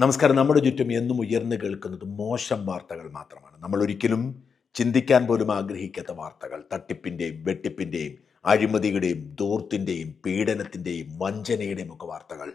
നമസ്കാരം. നമ്മുടെ ചുറ്റും എന്നും ഉയർന്നു കേൾക്കുന്നത് മോശം വാർത്തകൾ മാത്രമാണ്. നമ്മൾ ഒരിക്കലും ചിന്തിക്കാൻ പോലും ആഗ്രഹിക്കാത്ത വാർത്തകൾ. തട്ടിപ്പിന്റെയും വെട്ടിപ്പിന്റെയും അഴിമതിയുടെയും ദൂർത്തിന്റെയും പീഡനത്തിന്റെയും വഞ്ചനയുടെയും ഒക്കെ വാർത്തകൾ.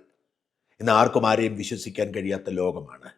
ഇന്ന് ആർക്കും ആരെയും വിശ്വസിക്കാൻ കഴിയാത്ത ലോകമാണ്.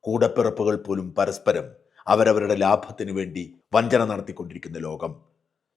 കൂടപ്പിറപ്പുകൾ പോലും പരസ്പരം അവരവരുടെ ലാഭത്തിനു വേണ്ടി വഞ്ചന നടത്തിക്കൊണ്ടിരിക്കുന്ന ലോകം.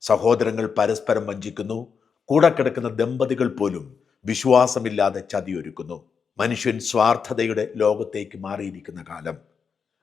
സഹോദരങ്ങൾ പരസ്പരം വഞ്ചിക്കുന്നു. കൂടെ കിടക്കുന്ന ദമ്പതികൾ പോലും വിശ്വാസമില്ലാതെ ചതിയൊരുക്കുന്നു. മനുഷ്യൻ സ്വാർത്ഥതയുടെ ലോകത്തേക്ക് മാറിയിരിക്കുന്ന കാലം.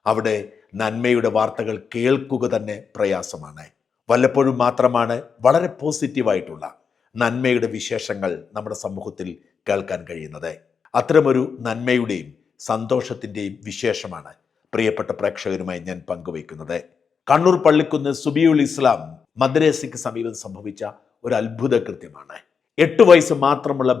അവിടെ നന്മയുടെ വാർത്തകൾ കേൾക്കുക തന്നെ പ്രയാസമാണ്. വല്ലപ്പോഴും മാത്രമാണ് വളരെ പോസിറ്റീവായിട്ടുള്ള നന്മയുടെ വിശേഷങ്ങൾ നമ്മുടെ സമൂഹത്തിൽ കേൾക്കാൻ കഴിയുന്നത്. അത്തരമൊരു നന്മയുടെയും സന്തോഷത്തിന്റെയും വിശേഷമാണ് പ്രിയപ്പെട്ട പ്രേക്ഷകരുമായി ഞാൻ പങ്കുവയ്ക്കുന്നത്. കണ്ണൂർ പള്ളിക്കുന്ന് സുബിയുൽ ഇസ്ലാം മദ്രസയ്ക്ക് സമീപം സംഭവിച്ച ഒരു അത്ഭുത കൃത്യമാണ് എട്ട് വയസ്സ് മാത്രമുള്ള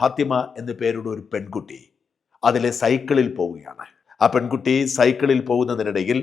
ഫാത്തിമ എന്നു പേരുടെ ഒരു പെൺകുട്ടി അതിലെ സൈക്കിളിൽ പോവുകയാണ്. ആ പെൺകുട്ടി സൈക്കിളിൽ പോകുന്നതിനിടയിൽ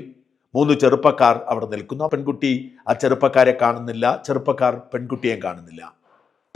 മൂന്ന് ചെറുപ്പക്കാർ അവിടെ നിൽക്കുന്നു. ആ പെൺകുട്ടി ആ ചെറുപ്പക്കാരെ കാണുന്നില്ല. ചെറുപ്പക്കാർ പെൺകുട്ടിയെ കാണുന്നില്ല.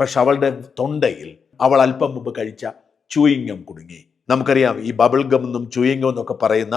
പക്ഷെ അവളുടെ തൊണ്ടയിൽ അവൾ അല്പം മുമ്പ് കഴിച്ച ചൂയിങ്ങം കുടുങ്ങി. നമുക്കറിയാം ഈ ബബിൾ ഗം എന്നും ചൂയിങ്ങം എന്നൊക്കെ പറയുന്ന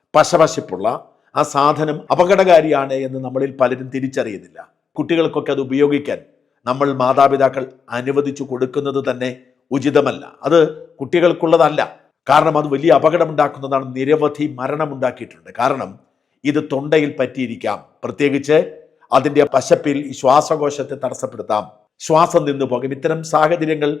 പശപശപ്പുള്ള ആ സാധനം അപകടകാരിയാണ് എന്ന് നമ്മളിൽ പലരും തിരിച്ചറിയുന്നില്ല. കുട്ടികൾക്കൊക്കെ അത് ഉപയോഗിക്കാൻ നമ്മൾ മാതാപിതാക്കൾ അനുവദിച്ചു കൊടുക്കുന്നത് തന്നെ ഉചിതമല്ല. അത് കുട്ടികൾക്കുള്ളതല്ല. കാരണം അത് വലിയ അപകടമുണ്ടാക്കുന്നതാണ് നിരവധി മരണമുണ്ടാക്കിയിട്ടുണ്ട്. കാരണം ഇത് തൊണ്ടയിൽ പറ്റിയിരിക്കാം. പ്രത്യേകിച്ച് അതിന്റെ പശപ്പിൽ ഈ ശ്വാസകോശത്തെ തടസ്സപ്പെടുത്താം. ശ്വാസം നിന്നു പോകും. ഇത്തരം സാഹചര്യങ്ങൾ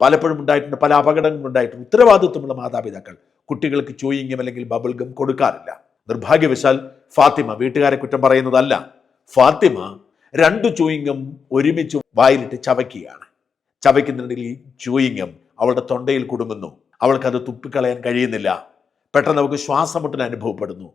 പലപ്പോഴും ഉണ്ടായിട്ടുണ്ട്. പല അപകടങ്ങളും ഉണ്ടായിട്ടുണ്ട്. ഉത്തരവാദിത്വമുള്ള മാതാപിതാക്കൾ കുട്ടികൾക്ക് ചൂയിങ്ങും അല്ലെങ്കിൽ ബബിൾഗം കൊടുക്കാറില്ല. നിർഭാഗ്യവശാൽ ഫാത്തിമ വീട്ടുകാരെ കുറ്റം പറയുന്നതല്ല. ഫാത്തിമ രണ്ടു ചൂയിങ്ങും ഒരുമിച്ച് വായിലിട്ട് ചവയ്ക്കുകയാണ്. ചവയ്ക്കുന്നുണ്ടെങ്കിൽ ഈ ചൂയിങ്ങം അവളുടെ തൊണ്ടയിൽ കുടുങ്ങുന്നു. അവൾക്കത് തുപ്പിക്കളയാൻ കഴിയുന്നില്ല. പെട്ടെന്ന് അവൾക്ക് ശ്വാസമുട്ടൽ അനുഭവപ്പെടുന്നു.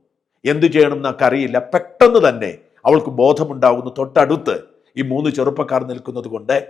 എന്തു ചെയ്യണം എന്നൊക്കെ അറിയില്ല പെട്ടെന്ന് തന്നെ അവൾക്ക് ബോധമുണ്ടാകുന്നു. തൊട്ടടുത്ത് ഈ മൂന്ന് ചെറുപ്പക്കാർ നിൽക്കുന്നത് കൊണ്ട്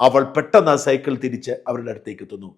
അവൾ പെട്ടെന്ന് ആ സൈക്കിൾ തിരിച്ച് അവരുടെ അടുത്തേക്ക് എത്തുന്നു.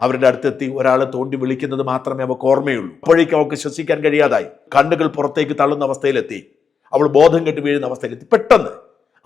അവരുടെ അടുത്തെത്തി ഒരാളെ തോണ്ടി വിളിക്കുന്നത് മാത്രമേ അവൾക്ക് ഓർമ്മയുള്ളൂ. അപ്പോഴേക്കും അവൾക്ക് ശ്വസിക്കാൻ കഴിയാതായി. കണ്ണുകൾ പുറത്തേക്ക് തള്ളുന്ന അവസ്ഥയിലെത്തി. അവൾ ബോധം കെട്ട് വീഴുന്ന അവസ്ഥയിലെത്തി. പെട്ടെന്ന്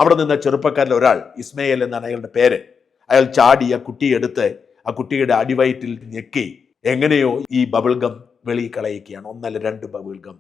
അവിടെ നിന്ന ചെറുപ്പക്കാരിൽ ഒരാൾ ഇസ്മയിൽ എന്നാണ് അയാളുടെ പേര്. അയാൾ ചാടി ആ കുട്ടിയെ എടുത്ത് ആ കുട്ടിയുടെ അടിവയറ്റിൽ ഞെക്കി. എങ്ങനെയോ ഈ ബബിൾ ഗം വെളി കളയിക്കുകയാണ് ഒന്നല്ല രണ്ട് ബബിൾ ഗം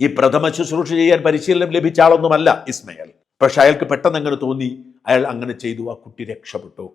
ഈ പ്രഥമ ശുശ്രൂഷ ചെയ്യാൻ പരിശീലനം ലഭിച്ച ആളൊന്നുമല്ല ഇസ്മയൽ. പക്ഷെ അയാൾക്ക് പെട്ടെന്ന് അങ്ങനെ തോന്നി. അയാൾ അങ്ങനെ ചെയ്തു. ആ കുട്ടി രക്ഷപ്പെട്ടു.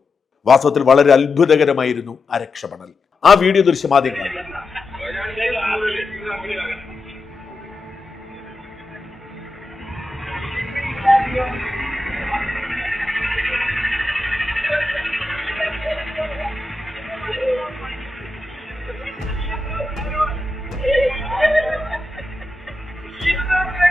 വാസ്തവത്തിൽ വളരെ അത്ഭുതകരമായിരുന്നു ആ രക്ഷപ്പെടൽ. ആ വീഡിയോ ദൃശ്യം ആദ്യം കാണുക.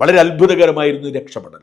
വളരെ അത്ഭുതകരമായിരുന്നു രക്ഷപ്പെടൽ.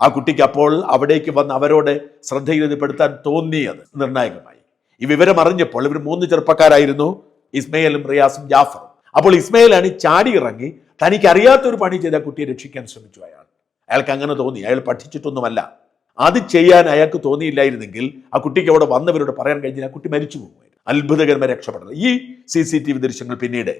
ആ കുട്ടിക്ക് അപ്പോൾ അവിടേക്ക് വന്ന് അവരോട് ശ്രദ്ധയിൽപ്പെടുത്താൻ തോന്നിയത് നിർണായകമായി. ഈ വിവരം അറിഞ്ഞപ്പോൾ ഇവർ മൂന്ന് ചെറുപ്പക്കാരായിരുന്നു ഇസ്മയിലും റിയാസും ജാഫറും. അപ്പോൾ ഇസ്മയിലാണ് ചാടി ഇറങ്ങി തനിക്ക് അറിയാത്തൊരു പണി ചെയ്ത കുട്ടിയെ രക്ഷിക്കാൻ ശ്രമിച്ചു അയാൾ. അയാൾക്ക് അങ്ങനെ തോന്നി അയാൾ പഠിച്ചിട്ടൊന്നുമല്ല. അത് ചെയ്യാൻ അയാൾക്ക് തോന്നിയില്ലായിരുന്നെങ്കിൽ ആ കുട്ടിക്ക് അവിടെ വന്നവരോട് പറയാൻ കഴിഞ്ഞാൽ ആ കുട്ടി മരിച്ചു പോകുമായിരുന്നു. അത്ഭുതകരമായി രക്ഷപ്പെടണം ഈ സി സി ടി വി ദൃശ്യങ്ങൾ പിന്നീട്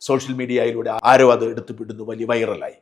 സോഷ്യൽ മീഡിയയിലൂടെ ആരോ അത് എടുത്തുപിടുന്നു വലിയ വൈറലായി.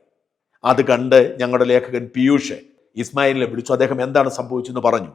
അത് കണ്ട് ഞങ്ങളുടെ ലേഖകൻ പീയൂഷ് ഇസ്മായിലിനെ വിളിച്ചു. അദ്ദേഹം എന്താണ് സംഭവിച്ചെന്ന് പറഞ്ഞു.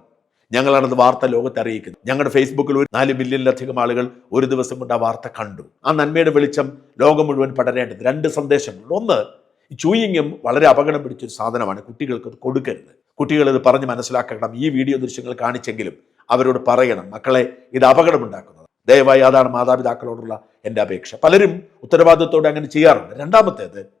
ഞങ്ങളാണത് വാർത്ത ലോകത്തെ അറിയിക്കുന്നത്. ഞങ്ങളുടെ ഫേസ്ബുക്കിൽ ഒരു നാല് മില്യണിലധികം ആളുകൾ ഒരു ദിവസം കൊണ്ട് ആ വാർത്ത കണ്ടു. ആ നന്മയുടെ വെളിച്ചം ലോകം മുഴുവൻ പടരേണ്ടത് രണ്ട് സന്ദേശങ്ങൾ ഒന്ന് ചൂയിങ്ങും വളരെ അപകടം പിടിച്ചൊരു സാധനമാണ്. കുട്ടികൾക്ക് അത് കൊടുക്കരുത്. കുട്ടികൾ ഇത് പറഞ്ഞ് മനസ്സിലാക്കണം. ഈ വീഡിയോ ദൃശ്യങ്ങൾ കാണിച്ചെങ്കിലും അവരോട് പറയണം. മക്കളെ ഇത് അപകടമുണ്ടാക്കുന്നത്. ദയവായി അതാണ് മാതാപിതാക്കളോടുള്ള എന്റെ അപേക്ഷ. പലരും ഉത്തരവാദിത്തത്തോടെ അങ്ങനെ ചെയ്യാറുണ്ട്. രണ്ടാമത്തേത്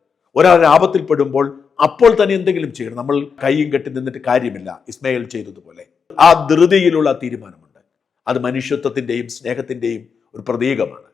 ഒരാൾ ആപത്തിൽപ്പെടുമ്പോൾ അപ്പോൾ തന്നെ എന്തെങ്കിലും ചെയ്യണം. നമ്മൾ കൈയും കെട്ടി നിന്നിട്ട് കാര്യമില്ല. ഇസ്മയിൽ ചെയ്തതുപോലെ. ആ ധൃതിയിലുള്ള തീരുമാനമുണ്ട്. അത് മനുഷ്യത്വത്തിന്റെയും സ്നേഹത്തിന്റെയും ഒരു പ്രതീകമാണ്.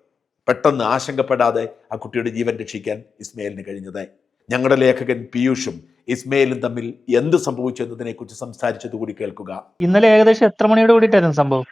പെട്ടെന്ന് ആശങ്കപ്പെടാതെ ആ കുട്ടിയുടെ ജീവൻ രക്ഷിക്കാൻ ഇസ്മയിലിന് കഴിഞ്ഞത് ഞങ്ങളുടെ ലേഖകൻ പീയൂഷും ഇസ്മയിലും തമ്മിൽ എന്ത് സംഭവിച്ചു എന്നതിനെ കുറിച്ച് സംസാരിച്ചത് കൂടി കേൾക്കുക. ഇന്നലെ ഏകദേശം എത്ര മണിയോട് കൂടിയിട്ടായിരുന്നു സംഭവം?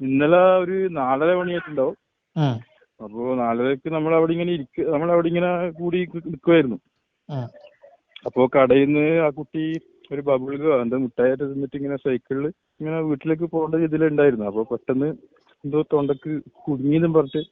ഇന്നലെ ഒരു നാലര മണിയായിട്ടുണ്ടാവും. അപ്പോ നാലരക്ക് നമ്മൾ അവിടെ ഇങ്ങനെ ഇരിക്ക നമ്മൾ അവിടെ ഇങ്ങനെ കൂടി നിൽക്കുമായിരുന്നു അപ്പോ കടയിൽ നിന്ന് ആ കുട്ടി ഒരു ബബിൾക്ക് എന്താ മിഠായിട്ട് തിന്നിട്ട് ഇങ്ങനെ സൈക്കിളിൽ ഇങ്ങനെ വീട്ടിലേക്ക് പോകേണ്ട രീതിയിലുണ്ടായിരുന്നു. അപ്പൊ പെട്ടെന്ന് എന്തോ തൊണ്ടക്ക് കുടുങ്ങിയെന്നും പറഞ്ഞിട്ട്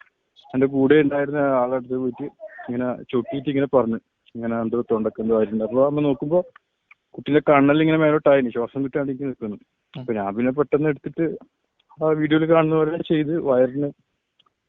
എന്റെ കൂടെ ഉണ്ടായിരുന്ന ആളുടെ അടുത്ത് പോയിട്ട് ഇങ്ങനെ ചൊട്ടിയിട്ട് ഇങ്ങനെ പറഞ്ഞു. ഇങ്ങനെ എന്തോ തൊണ്ടക്ക് എന്തോ ആയിട്ടുണ്ട്. അപ്പൊ അമ്മ നോക്കുമ്പോ കുട്ടിയുടെ കണ്ണെല്ലാം ഇങ്ങനെ മേലോട്ടായിരുന്നു ശ്വാസം കിട്ടാണ്ടിക്ക് നിൽക്കുന്നു അപ്പൊ ഞാൻ പിന്നെ പെട്ടെന്ന് എടുത്തിട്ട് ആ വീഡിയോയിൽ കാണുന്ന പോലെ ചെയ്ത് വയറിന്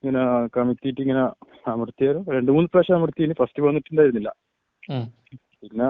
ഇങ്ങനെ കമിത്തിയിട്ട് ഇങ്ങനെ അമർത്തിയാലും രണ്ടു മൂന്ന് പ്രാവശ്യം അമർത്തി. ഫസ്റ്റ് വന്നിട്ടുണ്ടായിരുന്നില്ല. പിന്നെ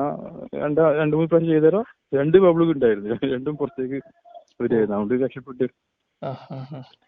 രണ്ട് രണ്ട് മൂന്ന് പ്രാവശ്യം ചെയ്തേരോ? രണ്ട് ബബിളും ഉണ്ടായിരുന്നു. രണ്ടും പുറത്തേക്ക് വരികയായിരുന്നു. അതുകൊണ്ട് രക്ഷപ്പെട്ട്.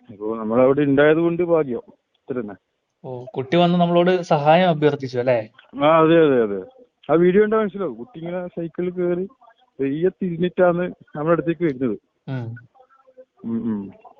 അപ്പോ നമ്മളവിടെ ഉണ്ടായത് കൊണ്ട് ഭാഗ്യം. ഇത്രന്നെ ഓ കുട്ടി വന്ന് നമ്മളോട് സഹായം അഭ്യർത്ഥിച്ചു അല്ലേ? ആ അതെ അതെ അതെ. ആ വീഡിയോ ഉണ്ടാ മനസ്സിലാവും. കുട്ടി ഇങ്ങനെ സൈക്കിളിൽ കയറി വെയ്യ തിരിഞ്ഞിട്ടാണ് നമ്മുടെ അടുത്തേക്ക് വരുന്നത്.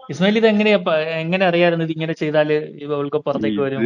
ഇസ്മായിൽ ഇത് എങ്ങനെയാ എങ്ങനെ അറിയാമായിരുന്നു ഇത് ഇങ്ങനെ ചെയ്താൽ ഈ കപ്പ് പുറത്തേക്ക് വരും?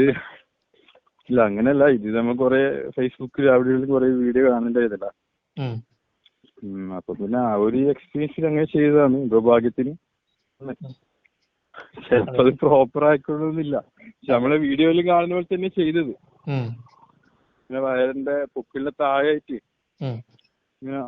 ഇല്ല അങ്ങനെയല്ല. ഇത് നമ്മൾ കുറെ ഫേസ്ബുക്കിൽ അവിടെ കൊറേ വീഡിയോ കാണേണ്ടതല്ല അപ്പൊ പിന്നെ ആ ഒരു എക്സ്പീരിയൻസിൽ അങ്ങനെ ചെയ്തതാണ്. എന്തോ ഭാഗ്യത്തിന്. ചിലപ്പോ അത് പ്രോപ്പർ ആയിക്കൊള്ളണമെന്നില്ല നമ്മളെ വീഡിയോയിൽ കാണുന്ന പോലെ തന്നെ ചെയ്തത്. പിന്നെ വയറിന്റെ പൊക്കിളിന്റെ താഴെയായിട്ട്. ഇങ്ങനെ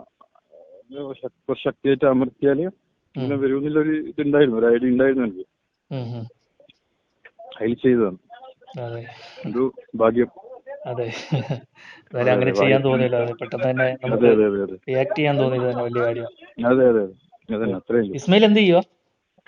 ശക്തിയായിട്ട് അമർത്തിയാൽ ഇങ്ങനെ വരുമെന്നുള്ളൊരു ഇതുണ്ടായിരുന്നു ഒരു ഐഡിയ ഉണ്ടായിരുന്നു എനിക്ക്. അതിൽ ചെയ്തതാണ്. ഒരു ഭാഗ്യം. അതെ. എന്തായാലും അങ്ങനെ ചെയ്യാൻ തോന്നിയില്ല. പെട്ടെന്ന് തന്നെ റിയാക്ട് ചെയ്യാൻ തോന്നിയത് തന്നെ വലിയ കാര്യം. അതെ അതെ ഇസ്മായിൽ എന്ത്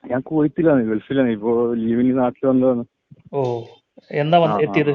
ഞാൻ കുവൈത്തിലാണ് ഗൾഫിലാണ്. ഇപ്പോ ലീവിന് നാട്ടിൽ വന്നതാണ്. ഓ എന്നാ ആ, എത്തിയത്.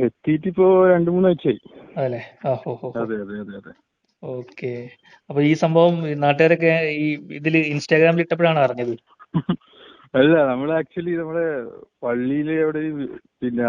എത്തിയിട്ട് ഇപ്പോ രണ്ടു മൂന്നാഴ്ചയായി. അതെ അതെ അതെ അതെ. ഓക്കെ. അപ്പൊ ഈ സംഭവം നാട്ടുകാരൊക്കെ ഈ ഇതിൽ ഇൻസ്റ്റാഗ്രാമിൽ ഇട്ടപ്പോഴാണ് അറിഞ്ഞത്? അല്ല നമ്മൾ ആക്ച്വലി നമ്മുടെ പള്ളിയിൽ അവിടെ പിന്നെ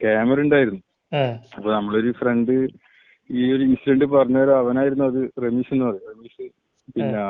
ക്യാമറ ഉണ്ടായിരുന്നു. അപ്പൊ നമ്മളൊരു ഫ്രണ്ട് ഈ ഒരു ഇൻസിഡന്റ് പറഞ്ഞവര് അവനായിരുന്നു അത് റമീഷ് എന്ന് പറയും. റമീഷ് പിന്നെ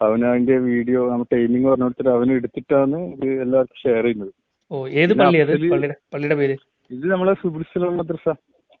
അവനാന്റെ വീഡിയോ നമ്മൾ ടൈമിംഗ് പറഞ്ഞു കൊടുത്തിട്ട് അവൻ എടുത്തിട്ടാണ് ഇത് എല്ലാവർക്കും ഷെയർ ചെയ്യുന്നത്. ഓ ഏത് പള്ളിയുടെ പേര്? ഇത് നമ്മളെ സുബുൽസലാം മദ്രസ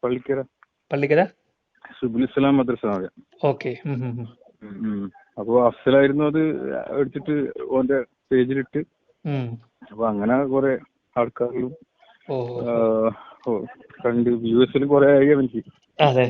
പള്ളിക്കര. പള്ളിക്കര? സുബുൽസലാം മദ്രസ എന്ന് പറയാം ഓക്കെ അപ്പൊ അഫ്സലായിരുന്നു അത് എടുത്തിട്ട് ഓന്റെ പേജിലിട്ട്. അപ്പൊ അങ്ങനെ കുറെ ആൾക്കാരിലും കണ്ട് വ്യൂവേഴ്സിലും കുറെ ആയി എനിക്ക് അതെ.